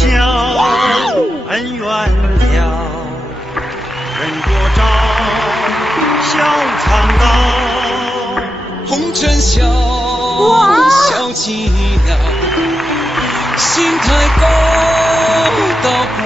笑，恩怨了，人多招，笑苍老。红尘笑，笑寂寥，心太高，到不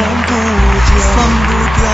放不掉，放不掉，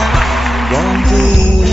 忘不了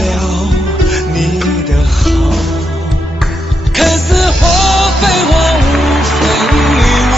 你的好。看似花非花，雾非雾，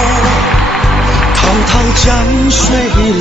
滔滔江水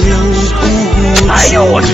流不住。哎呦我去！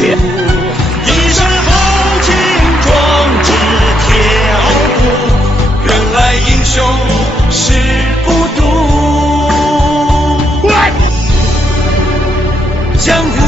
一身豪情壮志挑骨，原来英雄是孤独。江湖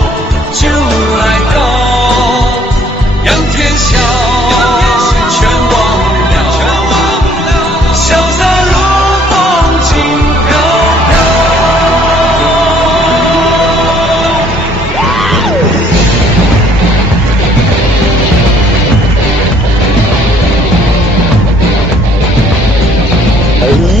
Bye.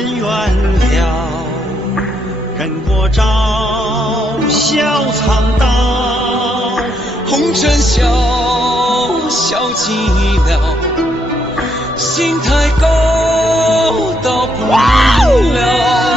笑，恩怨了，人过招，笑苍刀。红尘笑，笑寂寥，心太高，到不了。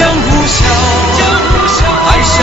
江湖笑，爱笑。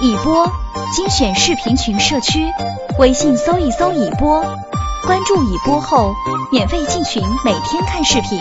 已播精选视频群社区，微信搜一搜已播，关注已播后，免费进群，每天看视频。